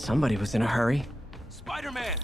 Somebody was in a hurry. Spider-Man!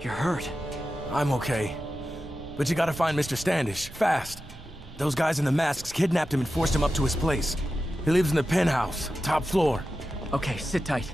You're hurt. I'm okay. But you gotta find Mr. Standish, fast. Those guys in the masks kidnapped him and forced him up to his place. He lives in the penthouse, top floor. Okay, sit tight.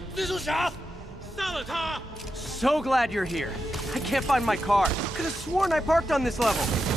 So glad you're here. I can't find my car. Could have sworn I parked on this level.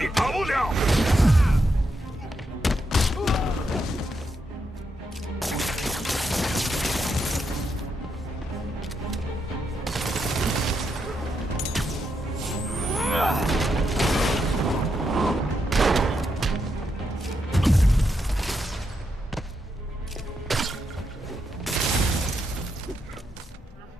你跑不了。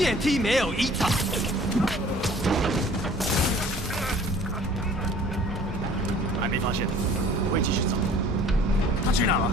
电梯没有异常。还没发现，我会继续找。他去哪了？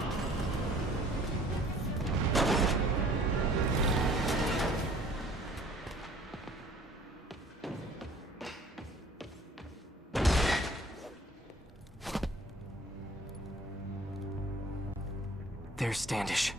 There's Standish.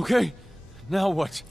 Okay, now what?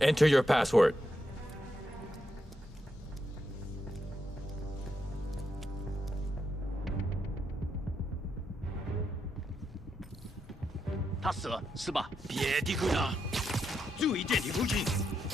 Enter your password.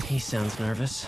He sounds nervous.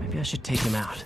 Maybe I should take him out.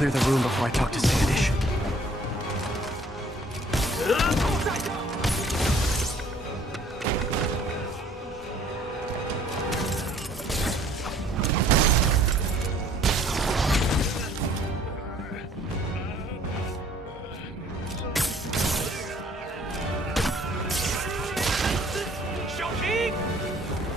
Clear the room before I talk to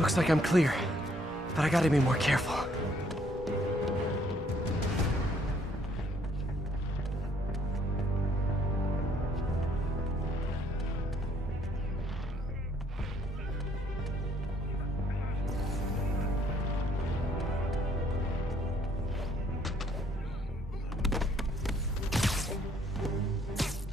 Looks like I'm clear, but I gotta be more careful.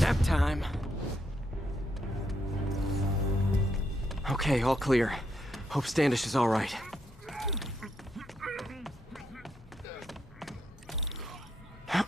Nap time. Okay, all clear. Hope Standish is all right. Yeah,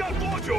下多久？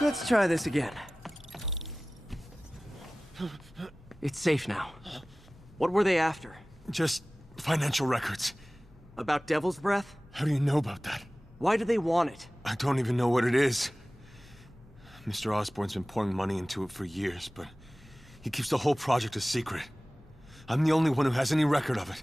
Let's try this again. It's safe now. What were they after? Just financial records. About Devil's Breath? How do you know about that? Why do they want it? I don't even know what it is. Mr. Osborn's been pouring money into it for years, but he keeps the whole project a secret. I'm the only one who has any record of it.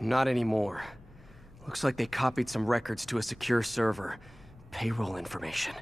Not anymore. Looks like they copied some records to a secure server. Payroll information.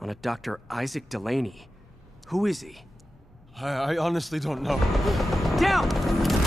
On a Dr. Isaac Delaney. Who is he? I, I honestly don't know. Down!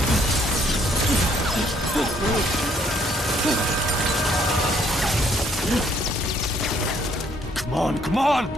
Come on, come on!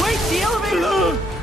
Wait, the elevator!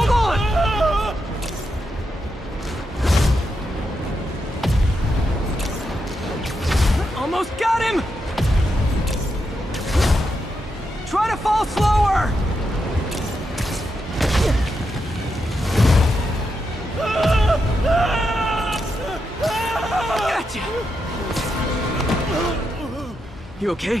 You okay?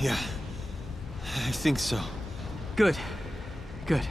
Yeah. I think so. Good. Good.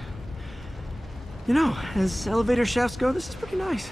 You know, as elevator shafts go, this is pretty nice.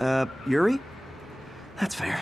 Uh, Yuri? That's fair.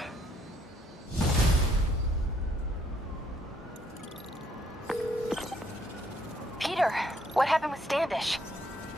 Peter, what happened with Standish?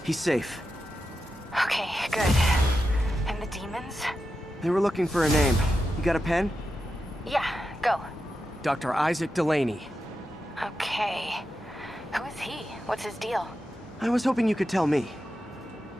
He's safe. Okay, good. And the demons? They were looking for a name. You got a pen? Yeah, go. Dr. Isaac Delaney. Okay. Who is he? What's his deal? I was hoping you could tell me.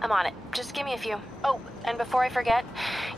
I'm on it. Just give me a few. Oh, and before I forget,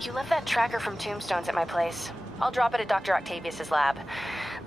you left that tracker from Tombstones at my place. I'll drop it at Dr. Octavius's lab.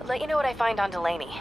Let you know what I find on Delaney.